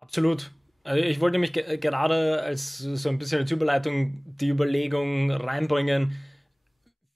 Absolut. Also ich wollte mich ge gerade als so ein bisschen als Überleitung die Überlegung reinbringen,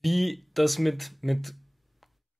wie das mit, mit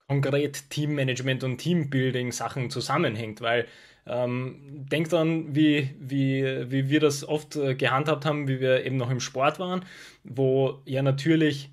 konkret Teammanagement und Teambuilding Sachen zusammenhängt, weil ähm, denk dran, wie, wie, wie wir das oft äh, gehandhabt haben, wie wir eben noch im Sport waren, wo ja natürlich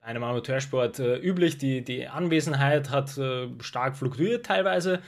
einem Amateursport äh, üblich, die, die Anwesenheit hat äh, stark fluktuiert teilweise,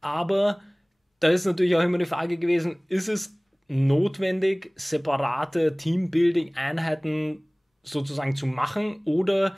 aber da ist natürlich auch immer die Frage gewesen, ist es notwendig, separate Teambuilding-Einheiten sozusagen zu machen oder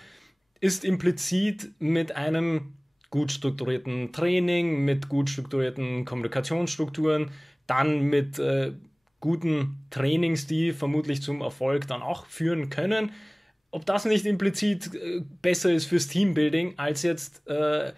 ist implizit mit einem gut strukturierten Training, mit gut strukturierten Kommunikationsstrukturen, dann mit äh, guten Trainings, die vermutlich zum Erfolg dann auch führen können. Ob das nicht implizit äh, besser ist fürs Teambuilding, als jetzt äh,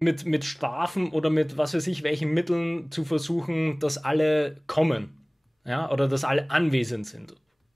mit, mit Strafen oder mit was weiß ich, welchen Mitteln zu versuchen, dass alle kommen. Ja, oder dass alle anwesend sind.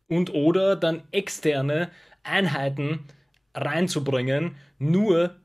Und oder dann externe Einheiten reinzubringen, nur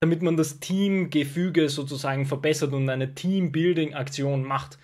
damit man das Teamgefüge sozusagen verbessert und eine Teambuilding-Aktion macht.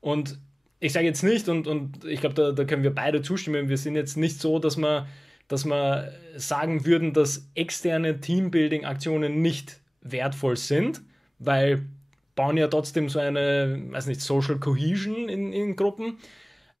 Und ich sage jetzt nicht, und, und ich glaube, da, da können wir beide zustimmen, wir sind jetzt nicht so, dass wir, dass wir sagen würden, dass externe Teambuilding-Aktionen nicht wertvoll sind, weil bauen ja trotzdem so eine, weiß nicht, Social Cohesion in, in Gruppen.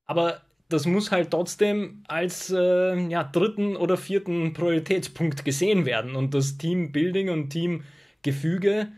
Aber das muss halt trotzdem als äh, ja, dritten oder vierten Prioritätspunkt gesehen werden. Und das Teambuilding und Teamgefüge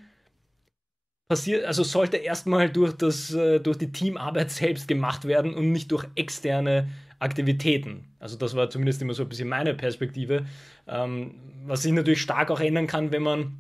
passiert, also sollte erstmal durch, das, äh, durch die Teamarbeit selbst gemacht werden und nicht durch externe Aktivitäten. Also das war zumindest immer so ein bisschen meine Perspektive. Ähm, was sich natürlich stark auch ändern kann, wenn man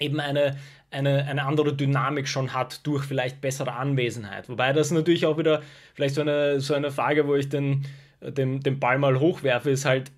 eben eine, eine, eine andere Dynamik schon hat durch vielleicht bessere Anwesenheit. Wobei das natürlich auch wieder vielleicht so eine, so eine Frage, wo ich den, den, den Ball mal hochwerfe, ist halt,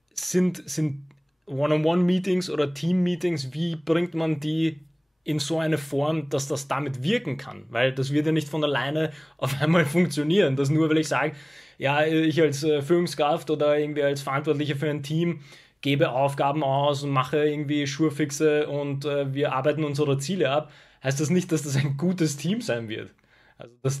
sind, sind One-on-One-Meetings oder Team-Meetings, wie bringt man die in so eine Form, dass das damit wirken kann? Weil das wird ja nicht von alleine auf einmal funktionieren. Das nur, weil ich sage, ja, ich als äh, Führungskraft oder irgendwie als Verantwortlicher für ein Team gebe Aufgaben aus und mache irgendwie Schurfixe und äh, wir arbeiten unsere Ziele ab, heißt das nicht, dass das ein gutes Team sein wird. Also das,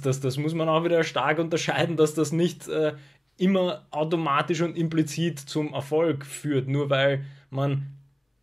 das, das muss man auch wieder stark unterscheiden, dass das nicht äh, immer automatisch und implizit zum Erfolg führt, nur weil man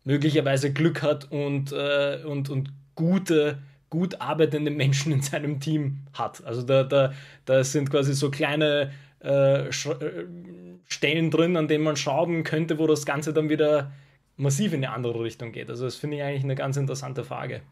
möglicherweise Glück hat und, äh, und, und gute, gut arbeitende Menschen in seinem Team hat. Also da, da, da sind quasi so kleine äh, Stellen drin, an denen man schrauben könnte, wo das Ganze dann wieder massiv in eine andere Richtung geht. Also das finde ich eigentlich eine ganz interessante Frage.